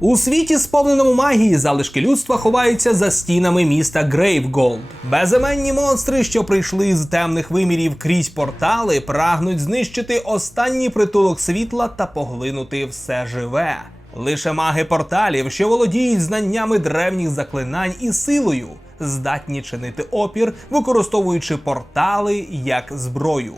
У світі, сповненому магії, залишки людства ховаються за стінами міста Грейвголд. Безіменні монстри, що прийшли з темних вимірів крізь портали, прагнуть знищити останній притулок світла та поглинути все живе. Лише маги порталів, що володіють знаннями древніх заклинань і силою, здатні чинити опір, використовуючи портали як зброю.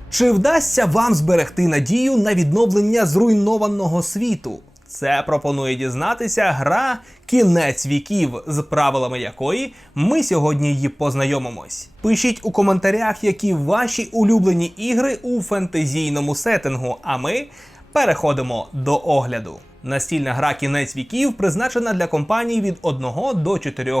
Чи вдасться вам зберегти надію на відновлення зруйнованого світу? Це пропонує дізнатися гра Кінець віків, з правилами якої ми сьогодні її познайомимось. Пишіть у коментарях, які ваші улюблені ігри у фентезійному сеттингу, а ми переходимо до огляду. Настільна гра Кінець віків призначена для компаній від 1 до 4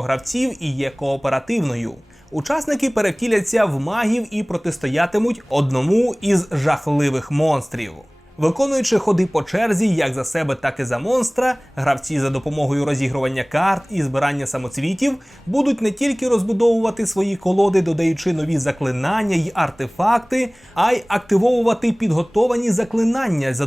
гравців і є кооперативною. Учасники перевтіляться в магів і протистоятимуть одному із жахливих монстрів. Виконуючи ходи по черзі як за себе, так і за монстра, гравці за допомогою розігрування карт і збирання самоцвітів будуть не тільки розбудовувати свої колоди, додаючи нові заклинання й артефакти, а й активовувати підготовані заклинання за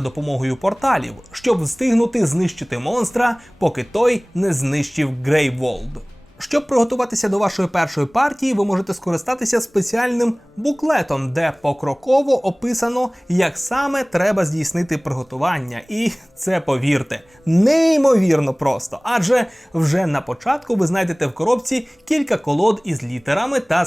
допомогою порталів, щоб встигнути знищити монстра, поки той не знищив Грейволд. Щоб приготуватися до вашої першої партії, ви можете скористатися спеціальним буклетом, де покроково описано, як саме треба здійснити приготування. І це повірте, неймовірно просто. Адже вже на початку ви знайдете в коробці кілька колод із літерами та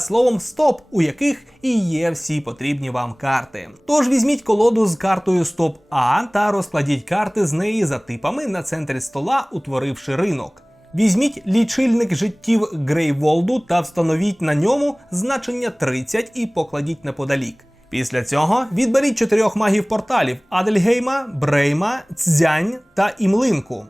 словом стоп, у яких і є всі потрібні вам карти. Тож візьміть колоду з картою Стоп А та розкладіть карти з неї за типами на центрі стола, утворивши ринок. Візьміть лічильник життів Грейволду та встановіть на ньому значення 30 і покладіть неподалік. Після цього відберіть чотирьох магів порталів Адельгейма, Брейма, Цзянь та Імлинку.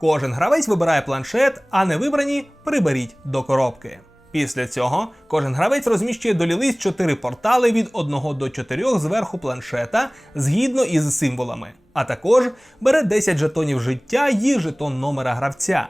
Кожен гравець вибирає планшет, а не вибрані приберіть до коробки. Після цього кожен гравець розміщує до лілиць 4 портали від 1 до 4 зверху планшета згідно із символами, а також бере 10 жетонів життя і жетон номера гравця.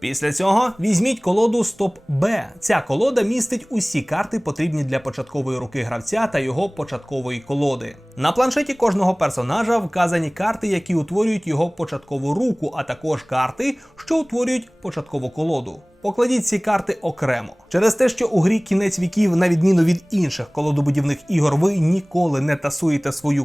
Після цього візьміть колоду Стоп Б. Ця колода містить усі карти, потрібні для початкової руки гравця та його початкової колоди. На планшеті кожного персонажа вказані карти, які утворюють його початкову руку, а також карти, що утворюють початкову колоду. Покладіть ці карти окремо. Через те, що у грі кінець віків, на відміну від інших колодобудівних ігор, ви ніколи не тасуєте свою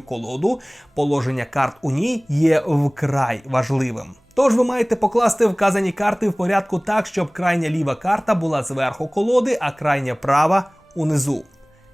колоду. Положення карт у ній є вкрай важливим. Тож ви маєте покласти вказані карти в порядку так, щоб крайня ліва карта була зверху колоди, а крайня права унизу.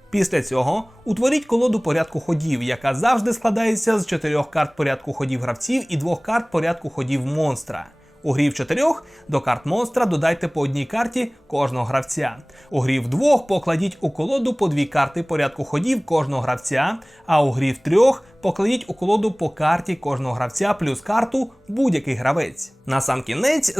Після цього утворіть колоду порядку ходів, яка завжди складається з чотирьох карт порядку ходів гравців і двох карт порядку ходів монстра. У грі в чотирьох до карт монстра додайте по одній карті кожного гравця. У грі в двох покладіть у колоду по дві карти порядку ходів кожного гравця, а у грі в трьох покладіть у колоду по карті кожного гравця плюс карту будь-який гравець. На сам кінець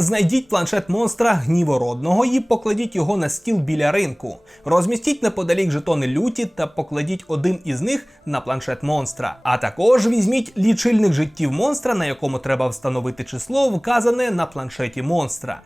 знайдіть планшет монстра гнівородного і покладіть його на стіл біля ринку. Розмістіть неподалік жетони люті та покладіть один із них на планшет монстра. А також візьміть лічильник життів монстра, на якому треба встановити число, вказане на планшеті монстра.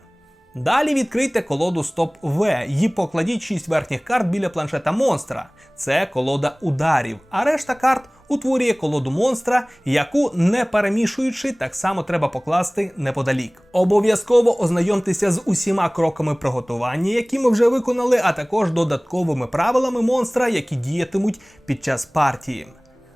Далі відкрийте колоду Стоп В і покладіть 6 верхніх карт біля планшета монстра. Це колода ударів, а решта карт утворює колоду монстра, яку не перемішуючи, так само треба покласти неподалік. Обов'язково ознайомтеся з усіма кроками приготування, які ми вже виконали, а також додатковими правилами монстра, які діятимуть під час партії.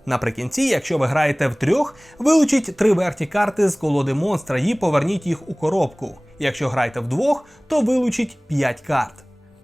Наприкінці, якщо ви граєте в трьох, вилучіть три верхні карти з колоди монстра і поверніть їх у коробку. Якщо граєте вдвох, то вилучіть 5 карт.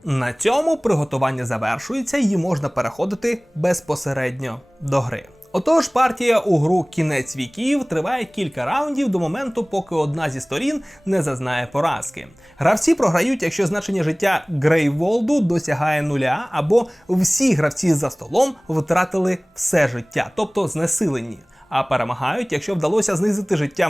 На цьому приготування завершується і можна переходити безпосередньо до гри. Отож, партія у гру кінець віків триває кілька раундів до моменту, поки одна зі сторін не зазнає поразки. Гравці програють, якщо значення життя Грейволду досягає нуля, або всі гравці за столом втратили все життя, тобто знесилені. А перемагають, якщо вдалося знизити життя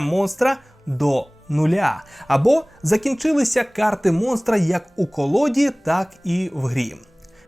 монстра до нуля, або закінчилися карти монстра як у колоді, так і в грі.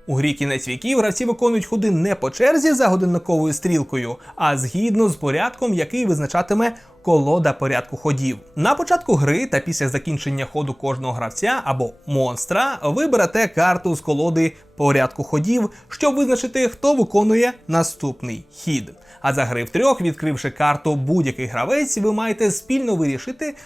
У грі кінець віків гравці виконують ходи не по черзі за годинниковою стрілкою, а згідно з порядком, який визначатиме колода порядку ходів. На початку гри та після закінчення ходу кожного гравця або монстра ви берете карту з колоди порядку ходів, щоб визначити, хто виконує наступний хід. А за гри в трьох, відкривши карту будь-який гравець, ви маєте спільно вирішити,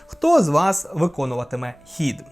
хто з вас виконуватиме хід.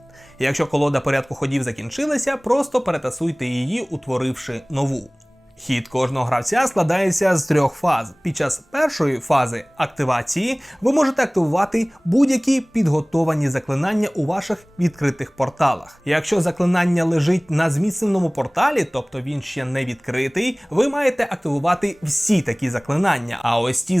Якщо колода порядку ходів закінчилася, просто перетасуйте її, утворивши нову. Хід кожного гравця складається з трьох фаз. Під час першої фази активації ви можете активувати будь-які підготовані заклинання у ваших відкритих порталах. Якщо заклинання лежить на зміцненому порталі, тобто він ще не відкритий, ви маєте активувати всі такі заклинання. А ось ті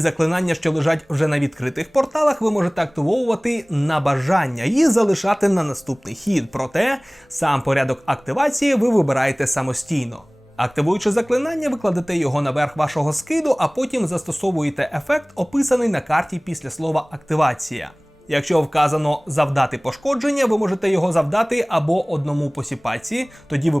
заклинання, що лежать вже на відкритих порталах, ви можете активовувати на бажання і залишати на наступний хід. Проте сам порядок активації ви вибираєте самостійно. Активуючи заклинання, ви кладете його наверх вашого скиду, а потім застосовуєте ефект, описаний на карті після слова активація. Якщо вказано завдати пошкодження, ви можете його завдати або одному посіпаці, тоді ви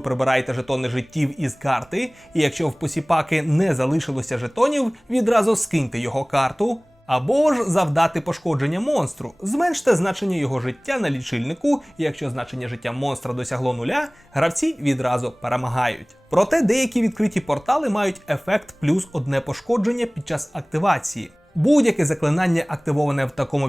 прибираєте жетони життів із карти, і якщо в посіпаки не залишилося жетонів, відразу скиньте його карту. Або ж завдати пошкодження монстру, зменште значення його життя на лічильнику, і якщо значення життя монстра досягло нуля, гравці відразу перемагають. Проте деякі відкриті портали мають ефект плюс одне пошкодження під час активації. Будь-яке заклинання, активоване в такому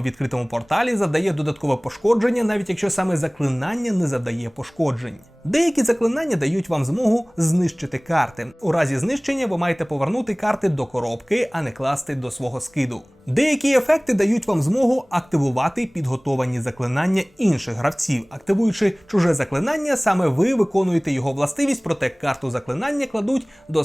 відкритому порталі, завдає додаткове пошкодження, навіть якщо саме заклинання не завдає пошкоджень. Деякі заклинання дають вам змогу знищити карти. У разі знищення ви маєте повернути карти до коробки, а не класти до свого скиду. Деякі ефекти дають вам змогу активувати підготовані заклинання інших гравців. Активуючи чуже заклинання, саме ви виконуєте його властивість, проте карту заклинання кладуть до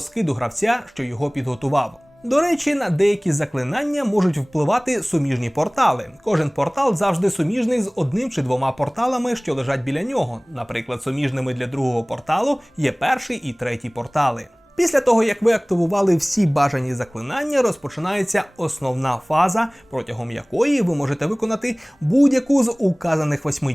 скиду гравця, що його підготував. До речі, на деякі заклинання можуть впливати суміжні портали. Кожен портал завжди суміжний з одним чи двома порталами, що лежать біля нього. Наприклад, суміжними для другого порталу є перший і третій портали. Після того, як ви активували всі бажані заклинання, розпочинається основна фаза, протягом якої ви можете виконати будь-яку з указаних восьми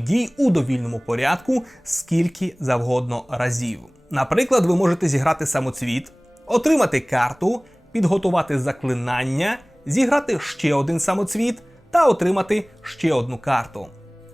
дій у довільному порядку скільки завгодно разів. Наприклад, ви можете зіграти самоцвіт, отримати карту, підготувати заклинання, зіграти ще один самоцвіт та отримати ще одну карту.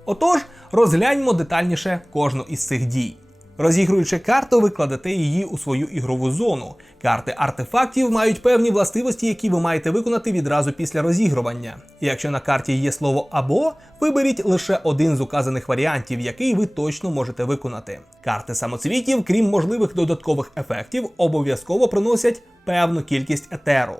Отож, розгляньмо детальніше кожну із цих дій. Розігруючи карту, ви кладете її у свою ігрову зону. Карти артефактів мають певні властивості, які ви маєте виконати відразу після розігрування. Якщо на карті є слово або, виберіть лише один з указаних варіантів, який ви точно можете виконати. Карти самоцвітів, крім можливих додаткових ефектів, обов'язково приносять певну кількість етеру.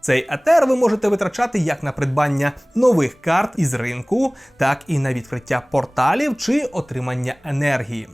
Цей етер ви можете витрачати як на придбання нових карт із ринку, так і на відкриття порталів чи отримання енергії.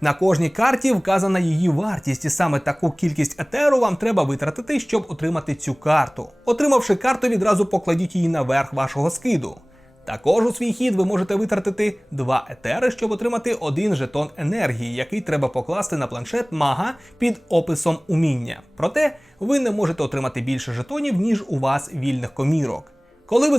На кожній карті вказана її вартість, і саме таку кількість етеру вам треба витратити, щоб отримати цю карту. Отримавши карту, відразу покладіть її наверх вашого скиду. Також у свій хід ви можете витратити два етери, щоб отримати один жетон енергії, який треба покласти на планшет мага під описом уміння. Проте ви не можете отримати більше жетонів, ніж у вас вільних комірок. Коли ви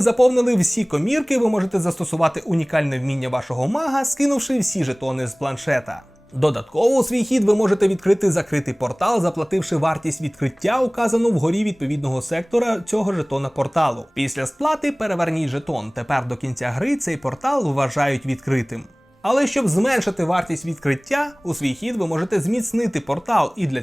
заповнили всі комірки, ви можете застосувати унікальне вміння вашого мага, скинувши всі жетони з планшета. Додатково у свій хід ви можете відкрити закритий портал, заплативши вартість відкриття, указану вгорі відповідного сектора цього жетона порталу. Після сплати переверніть жетон. Тепер до кінця гри цей портал вважають відкритим. Але щоб зменшити вартість відкриття, у свій хід ви можете зміцнити портал, і для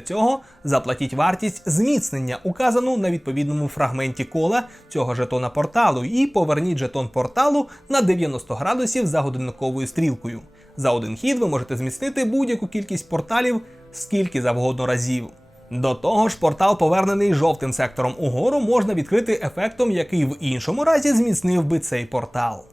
цього заплатіть вартість зміцнення, указану на відповідному фрагменті кола цього жетона порталу, і поверніть жетон порталу на 90 градусів за годинниковою стрілкою. За один хід ви можете зміцнити будь-яку кількість порталів скільки завгодно разів. До того ж, портал, повернений жовтим сектором угору, можна відкрити ефектом, який в іншому разі зміцнив би цей портал.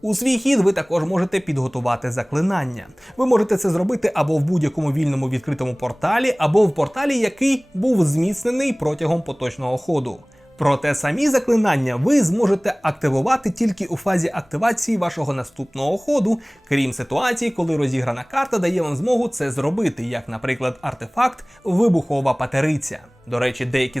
У свій хід ви також можете підготувати заклинання. Ви можете це зробити або в будь-якому вільному відкритому порталі, або в порталі, який був зміцнений протягом поточного ходу. Проте самі заклинання ви зможете активувати тільки у фазі активації вашого наступного ходу, крім ситуації, коли розіграна карта дає вам змогу це зробити, як, наприклад, артефакт Вибухова патериця. До речі, деякі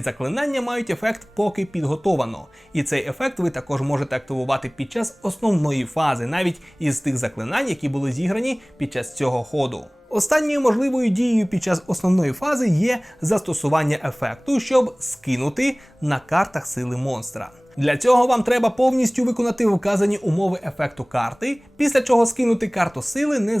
заклинання мають ефект поки підготовано, і цей ефект ви також можете активувати під час основної фази, навіть із тих заклинань, які були зіграні під час цього ходу. Останньою можливою дією під час основної фази є застосування ефекту, щоб скинути на картах сили монстра. Для цього вам треба повністю виконати вказані умови ефекту карти, після чого скинути карту сили, не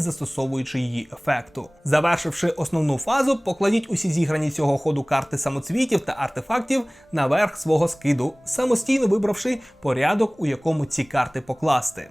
застосовуючи її ефекту. Завершивши основну фазу, покладіть усі зіграні цього ходу карти самоцвітів та артефактів наверх свого скиду, самостійно вибравши порядок, у якому ці карти покласти.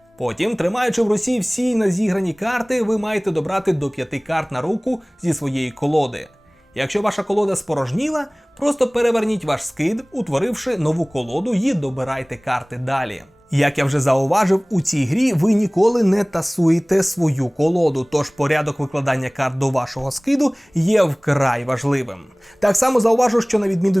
Потім, тримаючи в Росії всі назіграні карти, ви маєте добрати до п'яти карт на руку зі своєї колоди. Якщо ваша колода спорожніла, просто переверніть ваш скид, утворивши нову колоду і добирайте карти далі. Як я вже зауважив, у цій грі ви ніколи не тасуєте свою колоду, тож порядок викладання карт до вашого скиду є вкрай важливим. Так само зауважу, що на відміну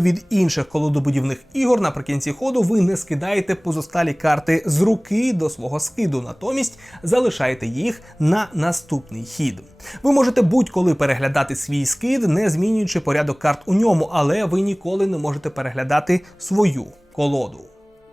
від інших колодобудівних ігор, наприкінці ходу ви не скидаєте позосталі карти з руки до свого скиду, натомість залишаєте їх на наступний хід. Ви можете будь-коли переглядати свій скид, не змінюючи порядок карт у ньому, але ви ніколи не можете переглядати свою колоду.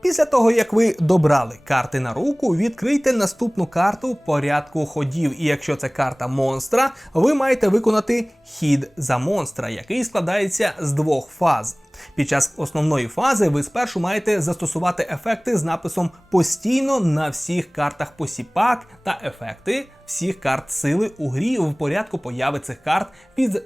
Після того, як ви добрали карти на руку, відкрийте наступну карту порядку ходів. І якщо це карта монстра, ви маєте виконати хід за монстра, який складається з двох фаз. Під час основної фази ви спершу маєте застосувати ефекти з написом постійно на всіх картах посіпак та ефекти всіх карт сили у грі в порядку появи цих карт від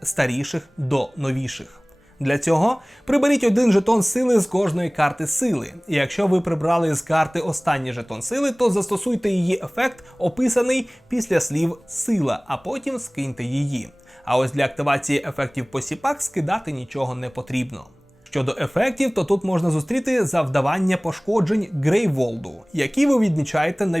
старіших до новіших. Для цього приберіть один жетон сили з кожної карти сили. І якщо ви прибрали з карти останній жетон сили, то застосуйте її ефект, описаний після слів сила, а потім скиньте її. А ось для активації ефектів посіпак скидати нічого не потрібно. Щодо ефектів, то тут можна зустріти завдавання пошкоджень Грейволду, які ви відмічаєте на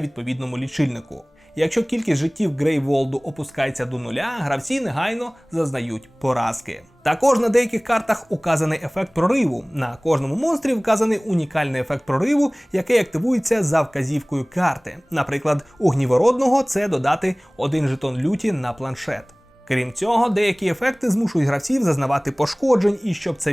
відповідному лічильнику. Якщо кількість життів Грейволду опускається до нуля, гравці негайно зазнають поразки. Також на деяких картах указаний ефект прориву. На кожному монстрі вказаний унікальний ефект прориву, який активується за вказівкою карти. Наприклад, у гнівородного це додати один жетон люті на планшет. Крім цього, деякі ефекти змушують гравців зазнавати пошкоджень, і щоб це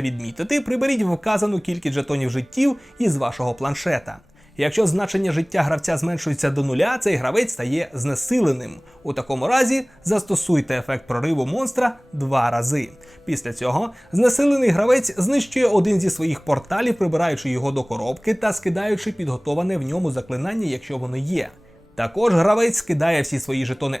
відмітити, приберіть вказану кількість жетонів життів із вашого планшета. Якщо значення життя гравця зменшується до нуля, цей гравець стає знесиленим. У такому разі застосуйте ефект прориву монстра два рази. Після цього знесилений гравець знищує один зі своїх порталів, прибираючи його до коробки та скидаючи підготоване в ньому заклинання, якщо воно є. Також гравець скидає всі свої жетони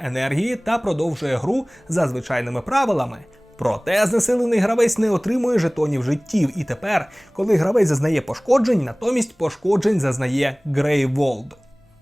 енергії та продовжує гру за звичайними правилами. Проте знесилений гравець не отримує жетонів життів, і тепер, коли гравець зазнає пошкоджень, натомість пошкоджень зазнає Грейволд.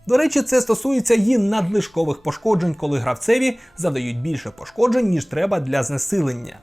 До речі, це стосується і надлишкових пошкоджень, коли гравцеві завдають більше пошкоджень, ніж треба для знесилення.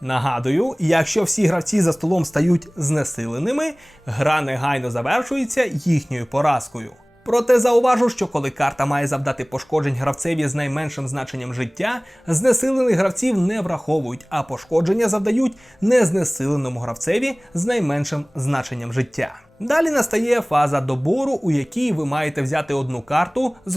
Нагадую, якщо всі гравці за столом стають знесиленими, гра негайно завершується їхньою поразкою. Проте зауважу, що коли карта має завдати пошкоджень гравцеві з найменшим значенням життя, знесилених гравців не враховують, а пошкодження завдають незнесиленому гравцеві з найменшим значенням життя. Далі настає фаза добору, у якій ви маєте взяти одну карту з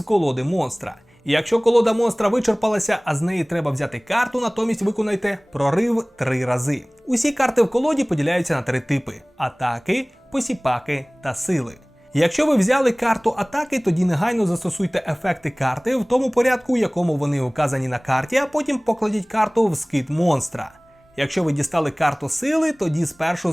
колоди монстра. Якщо колода монстра вичерпалася, а з неї треба взяти карту, натомість виконайте прорив три рази. Усі карти в колоді поділяються на три типи: атаки, посіпаки та сили. Якщо ви взяли карту атаки, тоді негайно застосуйте ефекти карти в тому порядку, у якому вони указані на карті, а потім покладіть карту в скид монстра. Якщо ви дістали карту сили, тоді спершу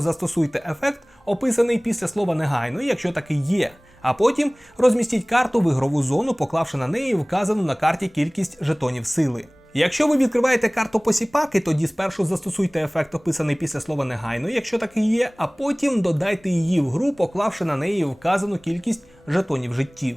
застосуйте ефект, описаний після слова негайно, якщо такий є. А потім розмістіть карту в ігрову зону, поклавши на неї вказану на карті кількість жетонів сили. Якщо ви відкриваєте карту посіпаки, тоді спершу застосуйте ефект, описаний після слова негайно, якщо такий є, а потім додайте її в гру, поклавши на неї вказану кількість жетонів життів.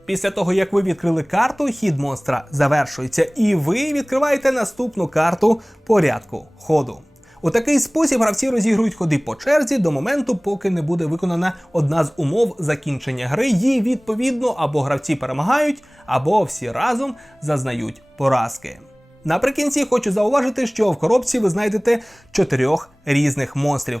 Після того, як ви відкрили карту, хід монстра завершується, і ви відкриваєте наступну карту порядку ходу. У такий спосіб гравці розігрують ходи по черзі до моменту, поки не буде виконана одна з умов закінчення гри, і відповідно або гравці перемагають, або всі разом зазнають поразки. Наприкінці хочу зауважити, що в коробці ви знайдете чотирьох різних монстрів,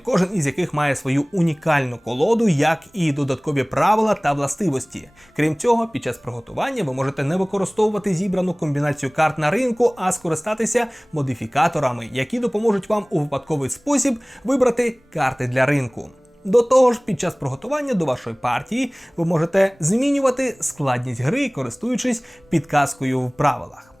кожен із яких має свою унікальну колоду, як і додаткові правила та властивості. Крім цього, під час приготування ви можете не використовувати зібрану комбінацію карт на ринку, а скористатися модифікаторами, які допоможуть вам у випадковий спосіб вибрати карти для ринку. До того ж, під час приготування до вашої партії ви можете змінювати складність гри, користуючись підказкою в правилах.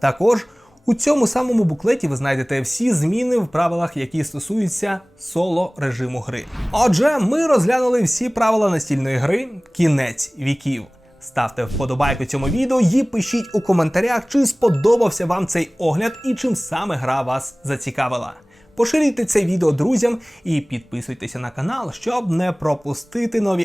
Також У цьому самому буклеті ви знайдете всі зміни в правилах, які стосуються соло режиму гри. Отже, ми розглянули всі правила настільної гри кінець віків. Ставте вподобайку цьому відео і пишіть у коментарях, чи сподобався вам цей огляд і чим саме гра вас зацікавила. Поширюйте це відео друзям і підписуйтеся на канал, щоб не пропустити нові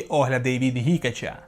огляди від Гікача.